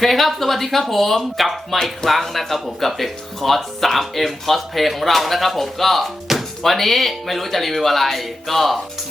เคครับ สวัสดีครับผมกลับมาอีกครั้งนะครับผมกับเด็กคอร์ส 3M Cosplay ของเรานะครับผมก็ วันนี้ไม่รู้จะรีวิวอะไร ก็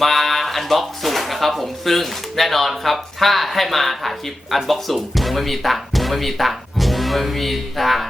มาอันบ็อกสุ่มนะครับผมซึ่งแน่นอนครับ ถ้าให้มาถ่ายคลิปอันบ็อกสุ่มผมไม่มีตังค์ผมไม่มีตังค์ผมไม่มีตังค์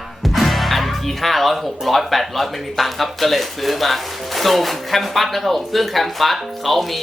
ที500 600 800 ไม่มีตังค์ครับ ก็เลยซื้อมาสุ่มแคมปัสนะครับผมซึ่งแคมปัสเขามี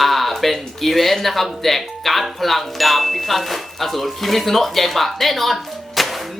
อ่าเป็นอีเวนต์นะครับแจกการ์ดพลังดาบพิฆาตอสูรคิมิสโนะยายบะแน่นอน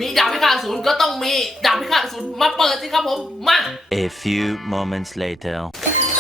มีดาบพิฆาตอสูรก็ต้องมีดาบพิฆาตอสูรมาเปิดสิครับผมมา A few moments later.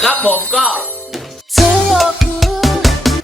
ครับผมก็強く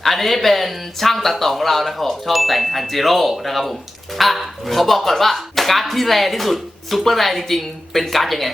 อันนี้เป็นช่างตัดต่อของเรานะครับผมชอบแต่งทันจิโร่นะครับผม อะขอบอกก่อนว่าการ์ดที่แรที่สุดซูเปอร์แรจริงๆ เป็นการ์ดยังไง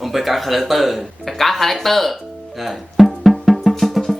มันเป็นการดคาแรคเตอร์แต่การ์ดคาแรคเตอร์ใช่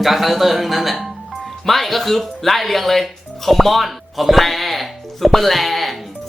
การดคาแรคเตอร์ทั้งนั้นแหละไม่ก็คือไล่เรียงเลยคอมมอน Common แรซูเปอร์แร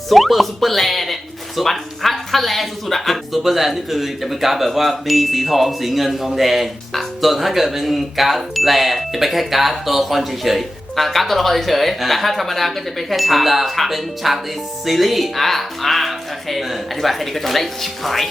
ซูเปอร์ซูเปอร์แรเนี่ยมันถ้าถ้าแรสุดๆอะอะซูเปอร์แลนด์นี่คือจะเป็นการดแบบว่ามีสีทองสีเงินทองแดงอะส่วนถ้าเกิดเป็นการ์ดแรจะเป็นแค่การ์ดตัวละครเฉย อะการ์ดตัวละครเฉยๆ อ่า แต่ถ้าธรรมดาก็จะเป็นแค่ๆฉากเวลาฉากเป็นฉากในซีรีส์ อ่าอ่าโอเค เอออธิบายแค่นี้ก็จำได้ชิบหาย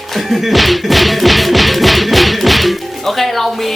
โอเคเรามี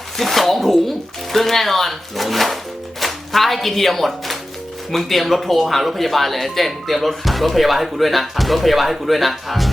12 ถุง ซึ่งแน่นอนโลนถ้าให้กินทีเดียวหมด มึงเตรียมรถโทรหารถพยาบาลเลยนะเจมมึงเตรียมรถรถพยาบาลให้กูด้วยนะรถพยาบาลให้กูด้วยนะ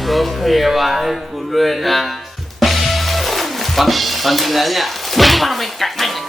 รถพยาบาลให้กูด้วยนะความความจริงแล้วเนี่ย ไม่ต้องมาทำไมกัดแม่งเนี่ย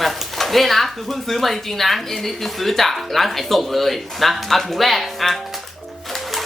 มา นี่นะ คือเพิ่งซื้อมาจริงๆนะเอ็นนี่คือซื้อจากร้านขายส่งเลยนะเอาถุงแรกอะ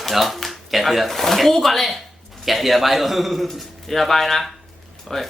เดี๋ยวแกะทีละของแกะกูก่อนเลย แกะทีละใบก่อนอย่าไปนะเฮ้ย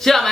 เชื่อไหม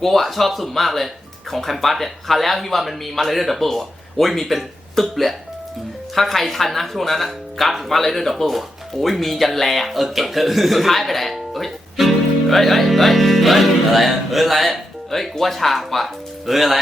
กูอะชอบสุ่มมากเลย ของแคมปัสเนี่ยคราวแล้วที่ว่ามันมีมาเลเดอร์ดับเบิลอะโอ้ยมีเป็นตึ๊บเลยอะอืมถ้าใครทันนะช่วงนั้นอะการ์ดมาเลเดอร์ดับเบิลอะโอ้ยมียันแลอะเออแกะเถอะสุดท้ายไปไหนเฮ้ยเฮ้ยเฮ้ยเฮ้ยเฮ้ยอะไรอะเฮ้ยอะไรอะเฮ้ยกูว่าฉากว่ะเฮ้ยอะไร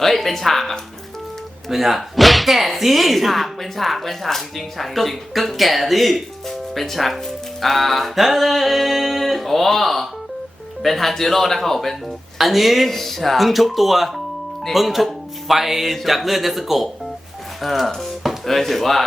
เฮ้ย เป็นฉากอะเป็นอะแล้วแกะสิฉาก เป็นฉาก เป็นฉากจริงๆฉากจก็ริงก็แกะสิๆเป็นฉาก อ่า เฮ้ยโอ้ เป็นทันจิโร่นะครับผมเป็นอันนี้ฉากเพิ่งชุบตัวนี่เพิ่งชุบไฟจากเลือดเนสโกะเออเออถือว่า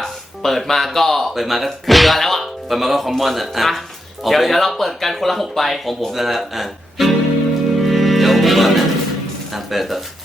เปิดมาก็เปิดมาก็เกลือแล้วอะเปิดมาก็คอมมอนอะอะอะเอาเดี๋ยวผมเดี๋ยวเราเปิดกันคนละหกใบ ของผมนะครับอะเดี๋ยวผมก่อนนะอะเปิดต่อคอ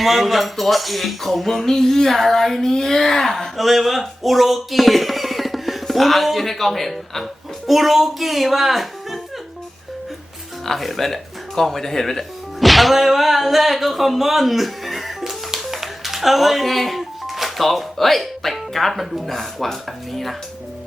มมอนกูยังตัวอีกของมึงนี่เฮียอะไรเนี่ย อะไรวะอุโรกิอุอะโรยืนให้กล้องเห็นอะอุโรกิว่ะอะเห็นไหมเนี่ยกล้องมันจะเห็นไหมเนี่ยอะไรวะแรกก็คอมมอนอะไรโอเคสองเอ้ยแต่การ์ดมันดูหนากว่าอันนี้นะ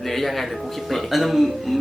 หรือยังไงหรือกูคิดไปเองอันนั้น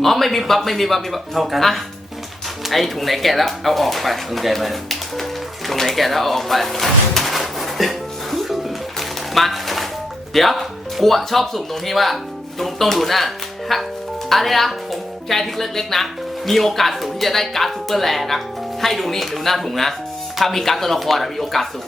อ๋อไม่มีบัฟไม่มีบัฟไม่มีบัฟเท่ากันอะ ไอถุงไหนแกะแล้วเอาออกไปต้องใจไปตรงไหนแกะแล้วเอาออกไป มา เดี๋ยวกูอะชอบสุ่มตรงที่ว่าตรงต้องดูหน้าถ้าอะไรนะผมแค่ทริกเล็กๆนะ มีโอกาสสูงที่จะได้การ์ดซูเปอร์แรร์นะ ให้ดูนี่ดูหน้าถุงนะ ถ้ามีการ์ดตัวละครอะมีโอกาสสูง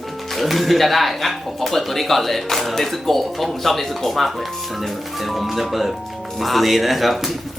ที่จะได้งั้นผมขอเปิดตัวนี้ก่อนเลยเนซึโกะเพราะผมชอบเนซึโกะมากเลยเดี๋ยวเดี๋ยวผมจะเปิดมิสลีนะครับ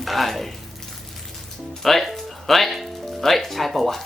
ใช่เฮ้ย เฮ้ย เฮ้ย ใช่ปะวะ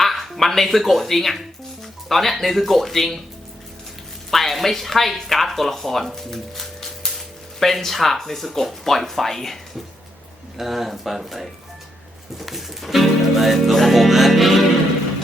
อะ มันเนซึโกะจริงอะตอนเนี้ยเนซึโกะจริง แต่ไม่ใช่การ์ดตัวละครอืมเป็นฉากเนซึโกะปล่อยไฟ อ่าไปไปไปตัวของผมนะ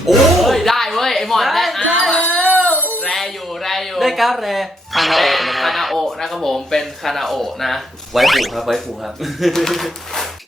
โอ้เฮ้ย ได้เว้ย ไอหมอนได้ได้อ้าวอะแล้วแรอยู่แรอยู่ได้การ์ดแรคานาเป็โอะนนะคคารับนาโอะนะครับผมเป็นคานาโอะนะไว้ผูกครับไว้ผูกครับ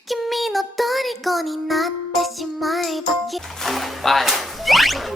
君の虜になってしまえばきっ ไป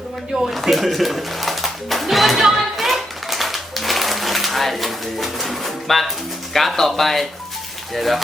ดูมันโยนสิดูมันโยนสิ ใช่มาการ์ดต่อไป เดี๋ยวเดี๋ยว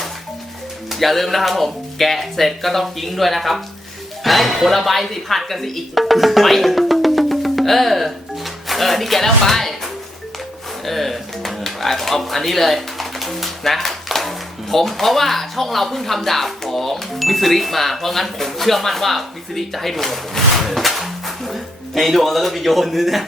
อย่าลืมนะครับผม แกะเสร็จก็ต้องทิ้งด้วยนะครับเฮ้ยคนละใบสิผัดกันสิอีกไปเออ เออ นี่แกะแล้วไป เออไปผมเอาอันนี้เลยนะ ผมเพราะว่าช่องเราเพิ่งทำดาบของมิสริมา เพราะงั้นผมเชื่อมั่นว่ามิสริจะให้ดูกับผมให้โดนแล้วก็ไปโยนด้วยนะ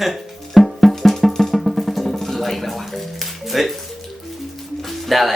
เกลืออีกแล้ววะเฮ้ยได้อะไร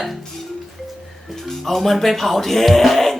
เอามันไปเผาทิ้ง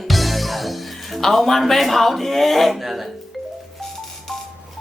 เอามันไปเผาทิ้งได้อะไร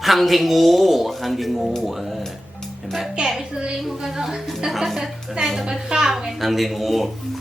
ฮังเทงูฮังเทงูเออเห็นไหมแกะไปซื้อลิงก์มันก็ต้องได้แต่เป็นข้าวไงฮังเทงู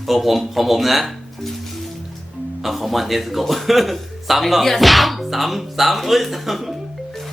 โอ้ผมของผมนะเอาของมอนเดสโกซ้ำก่อนไอ้เหี้ยซ้ซ้ำซ้ำเอ้ยซ้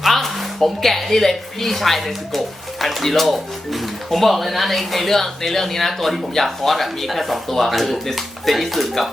อะผมแกะนี่เลยพี่ชายเนสโกะทันจิโร่ำ ผมบอกเลยนะในในเรื่องในเรื่องนี้นะตัวที่ผมอยากคอสอะมีแค่สองตัวอันคือเซนิสึกับ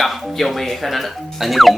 กับเกียวเมแค่นั้นอะอันนี้ผม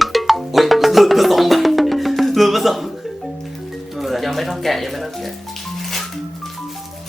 อุ้ยหลุดมาสองใบหลุดมาสองไม่เป็นไรยังไม่ต้องแกะยังไม่ต้องแกะ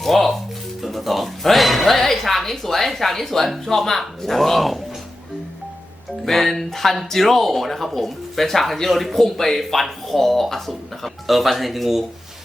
ว้าวหลุดมาสองเฮ้ยเฮ้ยเฮ้ยฉากนี้สวย ฉากนี้สวย ชอบมากฉากนี้ เป็นทันจิโร่นะครับผม เป็นฉากทันจิโร่ที่พุ่งไปฟันคออสูรนะครับ เออฟันแทงเทงู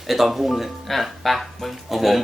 ไอตอนพุ่งเนี่ยอะไปมึงของผม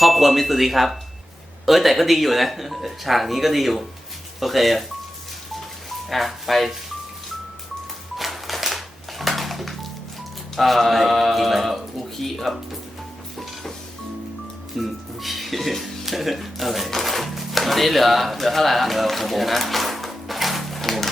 ครอบครัวมิสซูริครับ เออแต่ก็ดีอยู่นะ ฉากนี้ก็ดีอยู่ โอเคอะอะไป เอ่ออุคิครับ อืมอะไรตอนนี้เหลือเหลือเท่าไหร่ละเหลือครับผมเดี๋ยวนะครับผม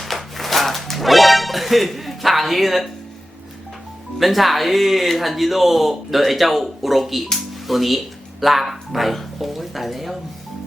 อะโอ้ฉากนี้นะเป็นฉากที่ทันจิโร่โดนไอ้เจ้าอุโรกิตัวนี้ลากไป โอ้ยตายแล้ว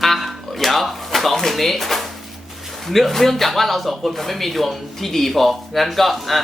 อะ เดี๋ยวสองถุงนี้ เนื่องเนื่องจากว่าเราสองคนมันไม่มีดวงที่ดีพอ งั้นก็อะ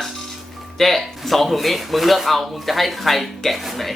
เจ๊สองถุงนี้มึงเลือกเอา มึงจะให้ใครแกะถุงไหน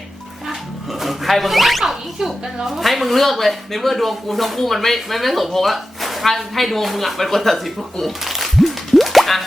ให้มึงไม่เขายิงฉุกกันแล้วให้มึงเลือกเลย ในเมื่อดวงกูทั้งคู่มันไม่ไม่ไม่สมพงษ์แล้วให้ให้ดวงมึงอะเป็นคนตัดสินพวกกูอะ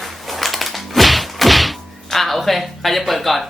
อะโอเคใครจะเปิดก่อน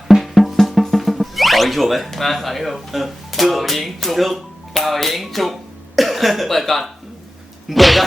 ขออีกชูไหมมาขอให้ดูเออเป่ายิงฉุกชุบเป่ายิงฉุกเปิดก่อนเปิดได้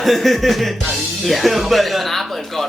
อะเหี้ยเขาเป็นชนะเปิดก่อน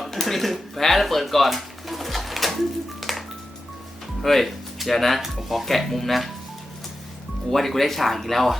แพ้แล้วเปิดก่อนเฮ้ยเดี๋ยวนะผมขอแกะมุมนะ กูว่าเดี๋ยวกูได้ฉากอีกแล้วอะ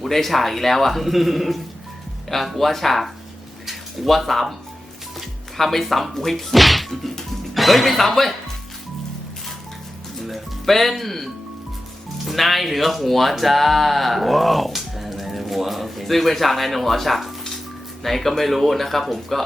กูได้ฉากอีกแล้วอะอะกูว่าฉาก กูว่าซ้ำถ้าไม่ซ้ำกูให้ทิ้งเฮ้ยไม่ซ้ำเว้ยเป็นนายเหนือหัวจ้าอะไรในหัวโอเคซึ่งเป็นฉากนายเหนือหัวฉากไหนก็ไม่รู้นะครับผมก็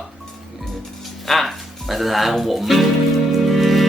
อะ มาสุดท้ายของผม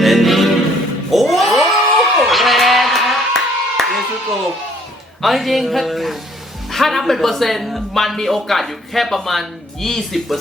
เป็น โอ้แรงนะครับ เนซุโกะเอาจริงๆถ้าเออถ้านับเป็นเปอร์เซ็นต์มันมีโอกาสอยู่แค่ประมาณ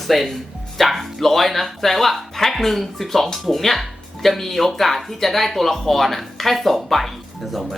20%จากร้อยนะ แสดงว่าแพ็คหนึ่ง12 ถุงเนี่ย จะมีโอกาสที่จะได้ตัวละครอะ แค่ 2 ใบ ทั้งสองใบ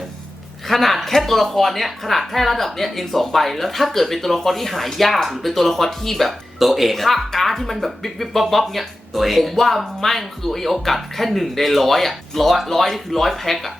ขนาดแค่ตัวละครเนี้ยขนาดแค่ระดับเนี้ยยังสองใบแล้วถ้าเกิดเป็นตัวละครที่หายากหรือเป็นตัวละครที่แบบตัวเอกอะค่าการ์ดที่มันแบบบิ๊บบิ๊บบ๊อบบ๊อบเนี้ยตัวเอกผมว่าแม่งคือไอโอกาสแค่หนึ่งในร้อยอะร้อยร้อยนี่คือร้อยแพ็คอะ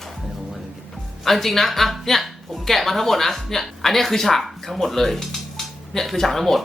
เอาจริงๆนะอะเนี่ยผมแกะมาทั้งหมดนะเนี่ยอันเนี้ยคือฉากทั้งหมดเลยเนี่ยคือฉากทั้งหมด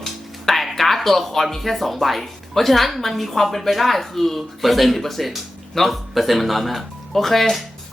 แต่การ์ดตัวละครมีแค่ 2 ใบ เพราะฉะนั้นมันมีความเป็นไปได้คือแค่ยี่สิบเปอร์เซ็นต์เนาะเปอร์เซ็นต์มันน้อยมาก โอเค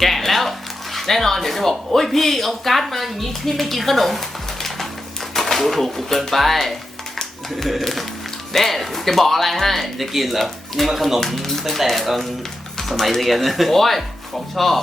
แกะแล้ว แน่นอนเดี๋ยวจะบอกโอ้ยพี่เอาการ์ดมาอย่างนี้พี่ไม่กินขนมดูถูกกูเกินไปแน่จะบอกอะไรให้ จะกินเหรอ นี่มันขนมตั้งแต่ตอนสมัยเรียนนะโอ้ยของชอบ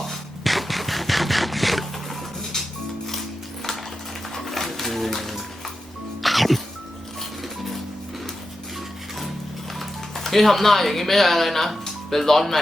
นี่ทำหน้าอย่างนี้ไม่ใช่อะไรนะ เป็นร้อนใน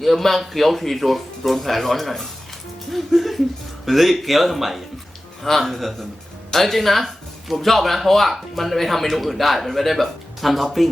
เยอะมากเคี้ยวทีโดนโดนแผลร้อนในเฮ้ยเคี้ยวทำไมอะฮะ เอาจริงๆนะ ผมชอบนะ เพราะว่ามันไปทำเมนูอื่นได้มันไม่ได้แบบทำท็อปปิ้ง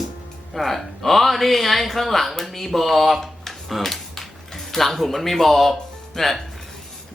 ใช่อ๋อ นี่ไงข้างหลังมันมีบอก อ่า หลังถุงมันมีบอกเนี่ย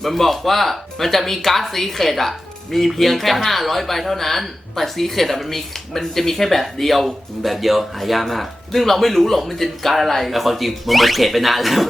มันบอกว่ามันจะมีการ์ดซีเคดอะ มีเพียงแค่ 500ใบเท่านั้น แต่ซีเคดอะมันมีมันจะมีแค่แบบเดียวแบบเดียวหายากมากซึ่งเราไม่รู้หรอกมันจะมีการ์ดอะไร แต่ความจริงมันหมดเขตไปนานแล้ว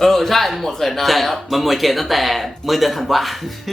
เออใช่มันหมดเขตนานใช่ แล้ว มันหมดเขตตั้งแต่เมื่อเดือนธันวา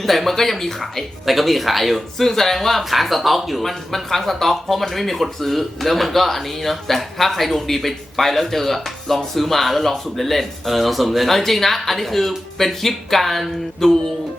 แต่มันก็ยังมีขาย แต่ก็มีขายอยู่ ซึ่งแสดงว่าค้างสต็อกอยู่ มันมันค้างสต็อก เพราะมันไม่มีคนซื้อ แล้วมันก็อันนี้เนาะแต่ถ้าใครดวงดีไปไปแล้วเจออะลองซื้อมาแล้วลองสุ่มเล่นๆเออลองสมเล่นเอาจริงๆนะ อันนี้คือเป็นคลิปการดู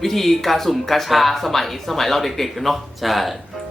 วิธีการสุ่มกาชาสมัยสมัยเราเด็กๆกันเนาะ ใช่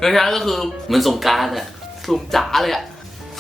ดังนั้นก็คือเหมันสงกรารอะสุ่มจ๋าเลยอะ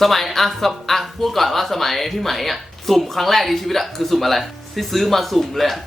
สมัยอะสมอะพูดก่อนว่าสมัยพี่ไหมอะสุ่มครั้งแรกในชีวิตอะคือสุ่มอะไร ที่ซื้อมาสุ่มเลยอะ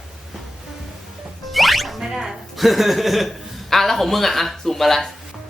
จำไม่ได้แล้วอะแล้วของมึงอะอะสุ่มอะไร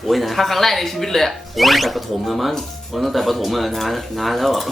โอ้ยนะถ้าครั้งแรกในชีวิตเลยอะโอ้ยตั้งแต่ประถมอะมั้งโอ้ยตั้งแต่ประถมอะนานนานแล้วอะ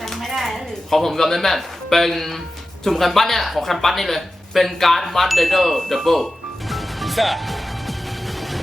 จำไม่ได้แล้วหรือของผมจำได้แม่นเป็นสุ่มแคมปัสเนี่ย ของแคมปัสนี่เลย เป็นการ์ดมัดเดอร์ดับเบิลさあ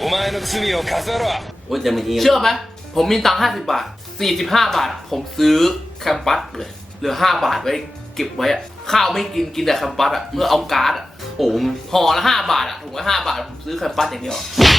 お前の罪を飾ろう โอ้ยจะมาที เชื่อไหม ผมมีตังค์50 บาท 45 บาทอะผมซื้อแคมปัสเลย เหลือ 5 บาทไว้เก็บไว้อะข้าวไม่กินกินแต่แคมปัสอะเพื่อเอาการ์ดอะ โอ้ม ห่อละ 5 บาทอะถุงละ5บาท ผมซื้อแคมปัสอย่างเดียว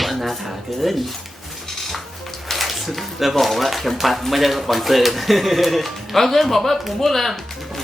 อนาถาเกิน แล้วบอกว่าแคมปัสไม่ได้สปอนเซอร์ แล้วคือผมว่าผมพูดเลย ผ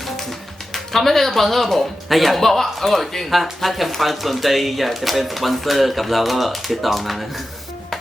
ทำไม่ใช่สปอนเซอร์ผมถ้าอยาก ผมบอกว่าอร่อยจริง ถ้าถ้าแคมปัสสนใจอยากจะเป็นสปอนเซอร์กับเราก็ติดต่อมานะ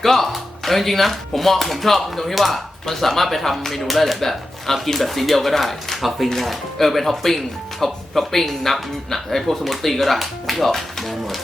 ก็เอาจริงๆนะ ผมมองผมชอบตรงที่ว่ามันสามารถไปทำเมนูได้หลายแบบเอากินแบบซีเรียลก็ได้ ท็อปปิ้งได้ เออเป็นท็อปปิ้งท็อปท็อปปิ้งนับหนักไอ้พวกสมูทตี้ก็ได้ผมชอบ ได้หมด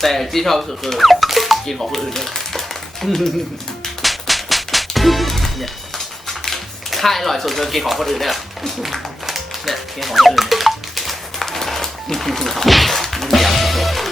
แต่ที่ชอบที่สุดคือกินของคนอื่นด้วยเนี่ยถ้าอร่อยสุดคือกินของคนอื่นเนี่ย เนี่ยกินของคนอื่นเนี่ย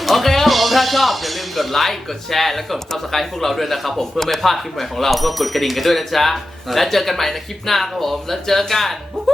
โอเคครับผมถ้าชอบอย่าลืมกดไลค์กดแชร์แล้วกด subscribe ให้พวกเราด้วยนะครับผมเพื่อไม่พลาดคลิปใหม่ของเราก็กดกระดิ่งกันด้วยนะจ๊ะแล้วเจอกันใหม่ในคลิปหน้าครับผมแล้วเจอกันวู้